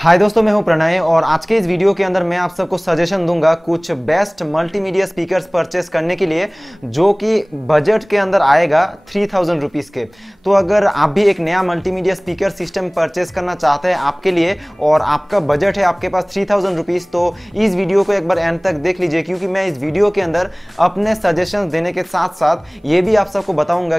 हाय दोस्तों, मैं हूँ प्रणय और आज के इस वीडियो के अंदर मैं आप सबको सजेशन दूँगा कुछ बेस्ट मल्टीमीडिया स्पीकर्स परचेस करने के लिए, जो कि बजट के अंदर आएगा थ्री थाउज़ेंड रुपीज़ के। तो अगर आप भी एक नया मल्टीमीडिया स्पीकर सिस्टम परचेस करना चाहते हैं आपके लिए और आपका बजट है आपके पास थ्री थाउज़ेंड रुपीज़ तो इस वीडियो को एक बार एंड तक देख लीजिए, क्योंकि मैं इस वीडियो के अंदर अपने सजेशन देने के साथ साथ ये भी आप सबको बताऊँगा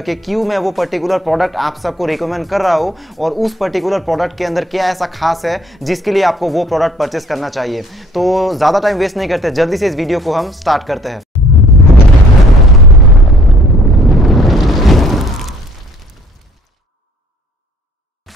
कि क्यों मैं वो पर्टिकुलर प्रोडक्ट आप सबको रिकमेंड कर रहा हूँ और उस पर्टिकुलर प्रोडक्ट के अंदर क्या ऐसा खास है जिसके लिए आपको वो प्रोडक्ट परचेस करना चाहिए। तो ज़्यादा टाइम वेस्ट नहीं करते, जल्दी से इस वीडियो को हम स्टार्ट करते हैं।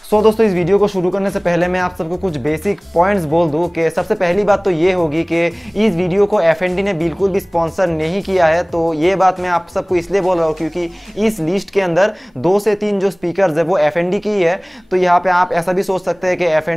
सो दोस्तों, इस वीडियो को शुरू करने से पहले मैं आप सबको कुछ बेसिक पॉइंट्स बोल दूँ कि सबसे पहली बात तो ये होगी कि इस वीडियो को FND ने बिल्कुल भी स्पॉन्सर नहीं किया है। तो ये बात मैं आप सबको इसलिए बोल रहा हूँ क्योंकि इस लिस्ट के अंदर दो से तीन जो स्पीकर है, वो एफ़ की है तो यहाँ पर आप ऐसा भी सोच सकते हैं कि एफ़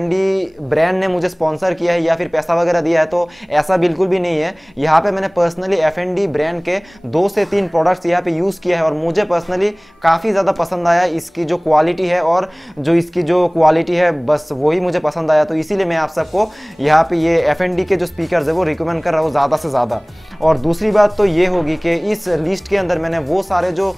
ब्रांड ने मुझे स्पॉन्सर किया है या फिर पैसा वगैरह दिया है तो ऐसा बिल्कुल भी नहीं है। यहाँ पर मैंने पर्सनली एफ़ ब्रांड के दो से तीन प्रोडक्ट्स यहाँ पर यूज़ किया है और मुझे पर्सनली काफ़ी ज़्यादा पसंद आया। इसकी जो क्वालिटी है और जो इसकी इसकी जो क्वालिटी है, बस वही मुझे पसंद आया। तो इसीलिए मैं आप सबको यहाँ पे ये एफएनडी के जो स्पीकर है, वो रिकमेंड कर रहा हूँ ज़्यादा से ज़्यादा। और दूसरी बात तो ये होगी कि इस लिस्ट के अंदर मैंने वो सारे जो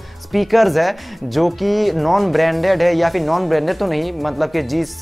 स्पीकर्स है जो कि नॉन ब्रांडेड है या फिर नॉन ब्रांडेड तो नहीं मतलब कि जिस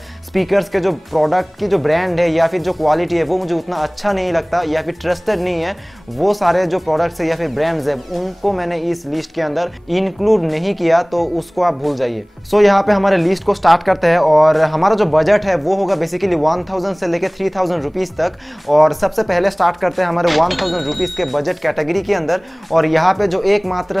स्पीकर्स के जो प्रोडक्ट की जो ब्रांड है या फिर जो क्वालिटी है वो मुझे उतना अच्छा नहीं लगता या फिर ट्रस्टेड नहीं है वो सारे जो प्रोडक्ट्स है या फिर ब्रांड्स है उनको मैंने इस लिस्ट के अंदर इंक्लूड नहीं किया तो उसको आप भूल जाइए। सो so, यहाँ पे हमारे लिस्ट को स्टार्ट करते हैं और हमारा जो बजट है वो होगा बेसिकली वन थाउज़ेंड से लेकर थ्री थाउज़ेंड रुपीज़ तक और सबसे पहले स्टार्ट करते हैं हमारे वन थाउज़ेंड रुपीज़ के बजट कैटेगरी के अंदर और यहाँ पे जो एकमात्र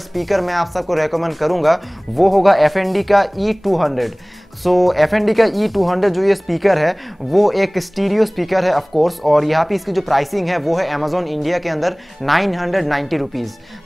स्पीकर मैं आप सबको रेकमेंड करूँगा वो होगा एफ़ का E two hundred so F का ई टू हंड्रेड जो ये स्पीकर है वो एक स्टीरियो स्पीकर है ऑफकोर्स और यहाँ पे इसकी जो प्राइसिंग है वो है अमेजोन इंडिया के अंदर नाइन हंड्रेड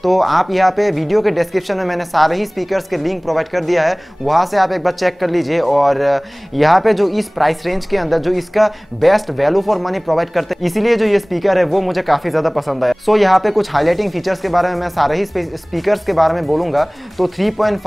तो आप यहाँ पे वीडियो के डिस्क्रिप्शन में मैंने सारे ही स्पीकर्स के लिंक प्रोवाइड कर दिया है वहाँ से आप एक बार चेक कर लीजिए और यहाँ पे जो इस प्राइस रेंज के अंदर जो इसका best value for money provide करते हैं इसीलिए जो ये स्पीकर है वो मुझे काफ़ी ज़्यादा पसंद आया। सो so, यहाँ पे कुछ हाईलाइटिंग फीचर्स के बारे में मैं सारे ही स्पीकर्स के बारे में बोलूँगा। तो three point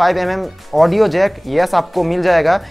audio jack yes आपको मिल जाएगा।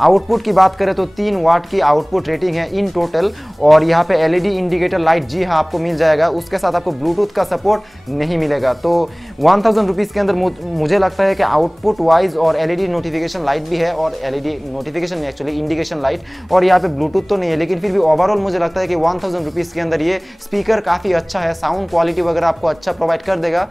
आउटपुट की बात करें तो तीन वाट की आउटपुट रेटिंग है इन टोटल, और यहाँ पे एलईडी इंडिकेटर लाइट जी हाँ आपको मिल जाएगा। उसके साथ आपको ब्लूटूथ का सपोर्ट नहीं मिलेगा। तो वन थाउज़ेंड रुपीज़ के अंदर मुझे लगता है कि आउटपुट वाइज और एलईडी नोटिफिकेशन लाइट भी है, और LED notification actually indication light और यहाँ पे ब्लूटूथ तो नहीं है, लेकिन फिर भी ओवरऑल मुझे लगता है कि वन थाउज़ेंड रुपीज़ के अंदर ये स्पीकर काफ़ी अच्छा है साउंड क्वालिटी वगैरह आपको अच्छा प्रोवाइड कर देगा।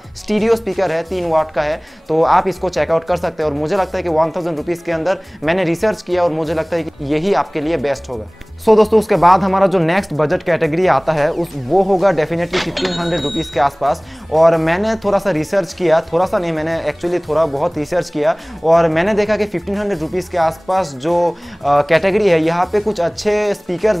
स्टीडियो स्पीकर है, तीन वाट का है तो आप इसको चेकआउट कर सकते हैं, और मुझे लगता है कि वन थाउज़ेंड रुपीज़ के अंदर मैंने रिसर्च किया और मुझे लगता है कि यही आपके लिए बेस्ट होगा। सो so, दोस्तों उसके बाद हमारा जो नेक्स्ट बजट कैटेगरी आता है उस वो होगा डेफिनेटली फिफ्टीन हंड्रेड रुपीज़ के आसपास। और मैंने थोड़ा सा रिसर्च किया थोड़ा सा नहीं मैंने एक्चुअली थोड़ा बहुत रिसर्च किया। और मैंने देखा कि फिफ्टीन हंड्रेड रुपीज़ के आसपास जो कैटेगरी है यहाँ पे कुछ अच्छे स्पीकर्स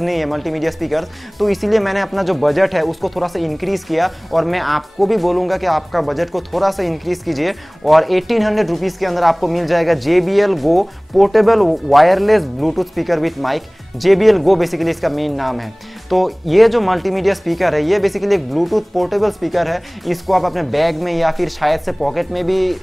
नहीं है मल्टीमीडिया स्पीकर तो इसीलिए मैंने अपना जो बजट है उसको थोड़ा सा इंक्रीज़ किया। और मैं आपको भी बोलूँगा कि आपका बजट को थोड़ा सा इंक्रीज़ कीजिए। और एटीन हंड्रेड रुपीज़ के अंदर आपको मिल जाएगा J B L go portable wireless Bluetooth speaker with mic JBL Go basically इसका मेन नाम है। तो ये जो मल्टीमीडिया स्पीकर है, ये बेसिकली एक ब्लूटूथ पोर्टेबल स्पीकर है। इसको आप अपने बैग में या फिर शायद से पॉकेट में भी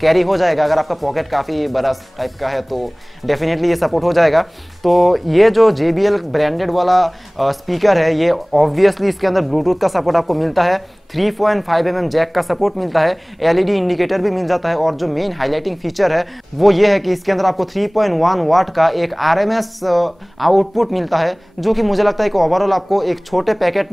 कैरी हो जाएगा। अगर आपका पॉकेट काफ़ी बड़ा टाइप का है तो डेफिनेटली ये सपोर्ट हो जाएगा। तो ये जो जे ब्रांडेड वाला स्पीकर है, ये ऑब्वियसली इसके अंदर ब्लूटूथ का सपोर्ट आपको मिलता है। 3.5 पॉइंट एम जैक का सपोर्ट मिलता है, एलईडी इंडिकेटर भी मिल जाता है और जो मेन हाईलाइटिंग फीचर है, वो ये है कि इसके अंदर आपको 3.1 वाट का एक आरएमएस आउटपुट मिलता है, जो कि मुझे लगता है कि ओवरऑल आपको एक छोटे पैकेट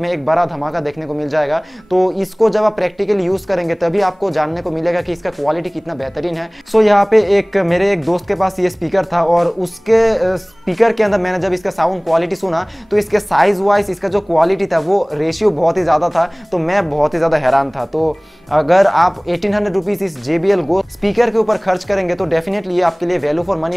में एक बड़ा धमाका देखने को मिल जाएगा। तो इसको जब आप प्रैक्टिकली यूज़ करेंगे, तभी आपको जानने को मिलेगा कि इसका क्वालिटी कितना बेहतरीन है। सो यहाँ पे एक, मेरे एक दोस्त के पास ये स्पीकर था और उसके स्पीकर के अंदर मैंने जब इसका साउंड क्वालिटी सुना तो इसके साइज़ वाइज इसका जो क्वालिटी था, वो रेशियो बहुत ही ज़्यादा था। तो मैं बहुत ही ज़्यादा हैरान था। तो अगर आप एटीन हंड्रेड रुपीज़ इस जे बी गो स्पीकर के ऊपर खर्च करेंगे तो डेफिनेटली ये आपके लिए वैल्यू फॉर मनी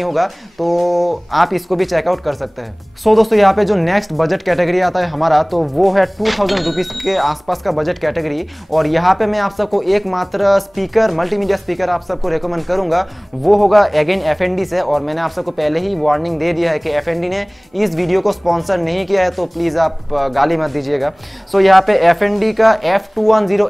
होगा। तो आप इसको भी चेकआउट कर सकते हैं। सो so, दोस्तों यहाँ पे जो नेक्स्ट बजट कैटेगरी आता है हमारा तो वो है टू थाउज़ेंड रुपीज़ के आसपास का बजट कैटेगरी और यहाँ पे मैं आप सबको एक मात्र स्पीकर मल्टीमीडिया स्पीकर आप सबको रिकमेंड करूँगा। वो होगा अगेन एफ़ एन डी से। और मैंने आप सबको पहले ही वार्निंग दे दिया है कि एफ़ एन डी ने इस वीडियो को स्पॉन्सर नहीं किया है तो प्लीज़ आप गाली मत दीजिएगा। सो so, यहाँ पे एफ़ एन डी का F two one zero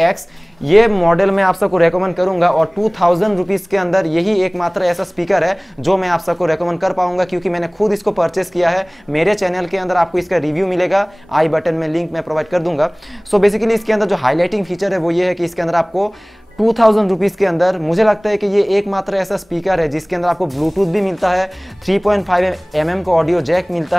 X ये मॉडल मैं आप सबको रेकमेंड करूँगा और टू थाउज़ेंड रुपीज़ के अंदर यही एकमात्र ऐसा स्पीकर है जो मैं आप सबको रेकमेंड कर पाऊँगा क्योंकि मैंने खुद इसको परचेस किया है। मेरे चैनल के अंदर आपको इसका रिव्यू मिलेगा। आई बटन में लिंक मैं प्रोवाइड कर दूँगा। सो so बेसिकली इसके अंदर जो हाईलाइटिंग फीचर है वो ये है कि इसके अंदर आपको टू थाउज़ेंड रुपीज़ के अंदर मुझे लगता है कि ये एकमात्र ऐसा स्पीकर है जिसके अंदर आपको ब्लूटूथ भी मिलता है 3.5 पॉइंट mm का ऑडियो जैक मिलता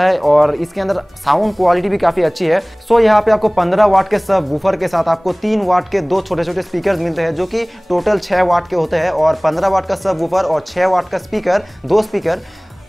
है और इसके अंदर साउंड क्वालिटी भी काफ़ी अच्छी है। सो यहाँ पे आपको 15 वाट के सब वूफर के साथ आपको तीन वाट के दो छोटे छोटे स्पीकर मिलते हैं जो कि टोटल छः वाट के होते हैं और पंद्रह वाट का सब वूफर और छः वाट का स्पीकर दो स्पीकर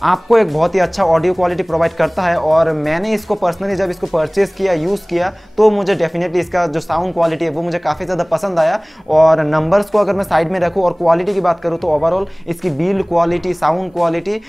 आपको एक बहुत ही अच्छा ऑडियो क्वालिटी प्रोवाइड करता है और मैंने इसको पर्सनली जब इसको परचेज किया यूज़ किया तो मुझे डेफिनेटली इसका जो साउंड क्वालिटी है, वो मुझे काफ़ी ज़्यादा पसंद आया। और नंबर्स को अगर मैं साइड में रखूँ और क्वालिटी की बात करूँ तो ओवरऑल इसकी बिल्ड क्वालिटी साउंड क्वालिटी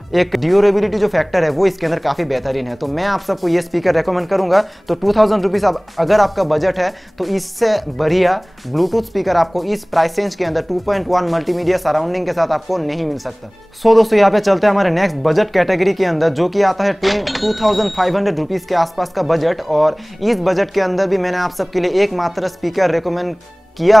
एक ड्यूरेबिलिटी जो फैक्टर है वो इसके अंदर काफ़ी बेहतरीन है। तो मैं आप सबको ये स्पीकर रेकमेंड करूँगा। तो टू थाउज़ेंड रुपीज़ अब अगर आपका बजट है तो इससे बढ़िया ब्लूटूथ स्पीकर आपको इस प्राइस रेंज के अंदर 2.1 मल्टीमीडिया सराउंडिंग के साथ आपको नहीं मिल सकता। सो so, दोस्तों यहाँ पे चलते हैं हमारे नेक्स्ट बजट कैटेगरी के अंदर जो कि आता है टू थाउज़ेंड के आसपास का बजट और इस बजट के अंदर भी मैंने आप सबके लिए एकमात्र स्पीकर रिकमेंड किया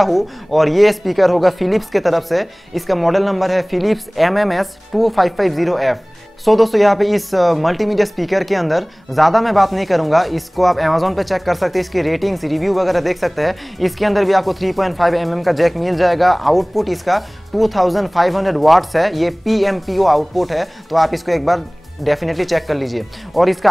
हूँ और ये स्पीकर होगा फिलिप्स के तरफ़ से। इसका मॉडल नंबर है Philips M M S two five five zero F so दोस्तों, यहाँ पे इस मल्टीमीडिया स्पीकर के अंदर ज़्यादा मैं बात नहीं करूँगा। इसको आप अमेजोन पे चेक कर सकते हैं। इसकी रेटिंग्स रिव्यू वगैरह देख सकते हैं। इसके अंदर भी आपको 3.5 पॉइंट mm का जैक मिल जाएगा। आउटपुट इसका 2500 वाट्स है। ये पीएमपीओ आउटपुट है। तो आप इसको एक बार डेफिनेटली चेक कर लीजिए। और इसका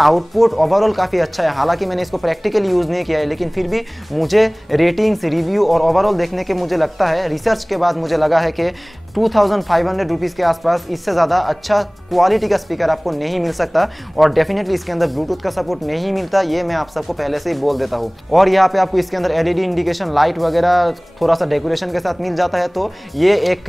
आउटपुट ओवरऑल काफ़ी अच्छा है। हालाँकि मैंने इसको प्रैक्टिकली यूज़ नहीं किया है, लेकिन फिर भी मुझे रेटिंग्स रिव्यू और ओवरऑल देखने के मुझे लगता है रिसर्च के बाद मुझे लगा है कि two thousand five hundred rupees के आसपास इससे ज़्यादा अच्छा क्वालिटी का स्पीकर आपको नहीं मिल सकता और डेफिनेटली इसके अंदर ब्लूटूथ का सपोर्ट नहीं मिलता, ये मैं आप सबको पहले से ही बोल देता हूँ। और यहाँ पे आपको इसके अंदर एलईडी इंडिकेशन लाइट वगैरह थोड़ा सा डेकोरेशन के साथ मिल जाता है तो ये एक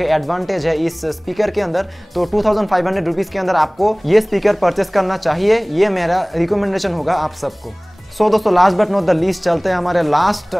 एडवांटेज है इस स्पीकर के अंदर। तो two thousand five hundred rupees के अंदर आपको ये स्पीकर परचेस करना चाहिए, ये मेरा रिकमेंडेशन होगा आप सबको। सो दोस्तों last but not the least चलते हैं हमारे लास्ट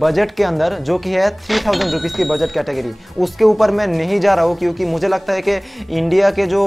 बजट uh, के अंदर जो कि है थ्री थाउज़ेंड रुपीज़ की बजट कैटेगरी उसके ऊपर मैं नहीं जा रहा हूँ क्योंकि मुझे लगता है कि इंडिया के जो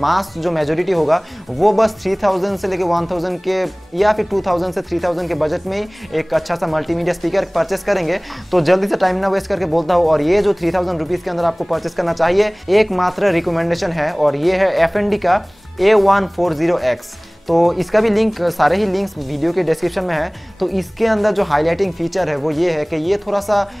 मास uh, जो मेजोरिटी होगा वो बस थ्री थाउज़ेंड से लेके वन थाउज़ेंड के या फिर टू थाउज़ेंड से थ्री थाउज़ेंड के बजट में ही एक अच्छा सा मल्टीमीडिया स्पीकर परचेस करेंगे। तो जल्दी से टाइम ना वेस्ट करके बोलता हूँ और ये जो थ्री थाउज़ेंड रुपीज़ के अंदर आपको परचेस करना चाहिए एकमात्र रिकमेंडेशन है और ये है एफ़ का A one four zero X तो इसका भी लिंक सारे ही लिंक्स वीडियो के डिस्क्रिप्शन में है। तो इसके अंदर जो हाईलाइटिंग फीचर है, वो ये है कि ये थोड़ा सा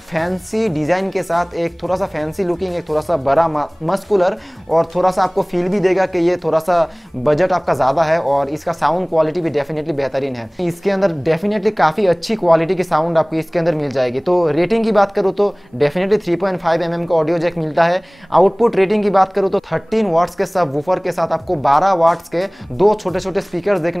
फैंसी डिज़ाइन के साथ एक थोड़ा सा फैंसी लुकिंग एक थोड़ा सा बड़ा मस्कुलर और थोड़ा सा आपको फील भी देगा कि ये थोड़ा सा बजट आपका ज़्यादा है और इसका साउंड क्वालिटी भी डेफिनेटली बेहतरीन है। इसके अंदर डेफिनेटली काफ़ी अच्छी क्वालिटी की साउंड आपको इसके अंदर मिल जाएगी। तो रेटिंग की बात करूँ तो डेफिनेटली थ्री पॉइंट एम का ऑडियो जैक मिलता है। आउटपुट रेटिंग की बात करूँ तो थर्टीन वाट्स के सब वूफर के साथ आपको बारह वाट्स के दो छोटे छोटे स्पीकर देखने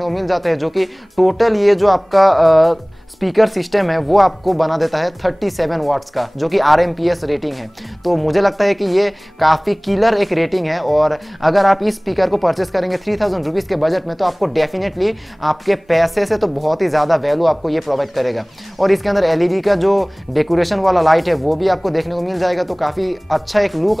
को मिल जाते हैं, जो कि टोटल ये जो आपका स्पीकर सिस्टम है, वो आपको बना देता है 37 वाट्स का, जो कि आर रेटिंग है। तो मुझे लगता है कि ये काफ़ी किलर एक रेटिंग है और अगर आप इस स्पीकर को परचेस करेंगे थ्री थाउज़ेंड रुपीज़ के बजट में तो आपको डेफिनेटली आपके पैसे से तो बहुत ही ज़्यादा वैल्यू आपको ये प्रोवाइड करेगा। और इसके अंदर एलईडी का जो डेकोरेशन वाला लाइट है, वो भी आपको देखने को मिल जाएगा तो काफ़ी अच्छा एक लुक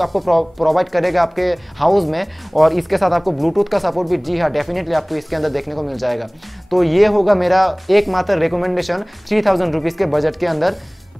आपको प्रोवाइड करेगा आपके हाउस में। और इसके साथ आपको ब्लूटूथ का सपोर्ट भी, जी हाँ डेफिनेटली आपको इसके अंदर देखने को मिल जाएगा। तो ये होगा मेरा एकमात्र रिकमेंडेशन थ्री थाउज़ेंड के बजट के अंदर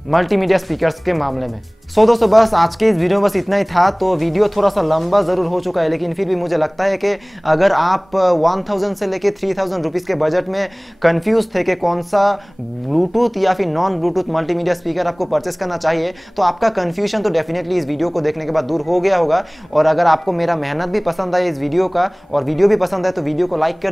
मल्टीमीडिया स्पीकर्स के मामले में। सो so, दोस्तों बस आज के इस वीडियो में बस इतना ही था। तो वीडियो थोड़ा सा लंबा ज़रूर हो चुका है लेकिन फिर भी मुझे लगता है कि अगर आप 1000 से लेके 3000 रुपीस के बजट में कंफ्यूज थे कि कौन सा ब्लूटूथ या फिर नॉन ब्लूटूथ मल्टीमीडिया स्पीकर आपको परचेस करना चाहिए तो आपका कन्फ्यूज़न तो डेफिनेटली इस वीडियो को देखने के बाद दूर हो गया होगा। और अगर आपको मेरा मेहनत भी पसंद आए इस वीडियो का और वीडियो भी पसंद आए तो वीडियो को लाइक कर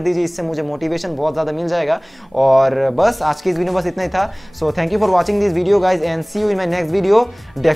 दीजिए इससे मुझे मोटिवेशन बहुत ज़्यादा मिल जाएगा। और बस आज की इस वीडियो बस इतना ही था। So thank you for watching this video guys and see you in my next video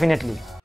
definitely.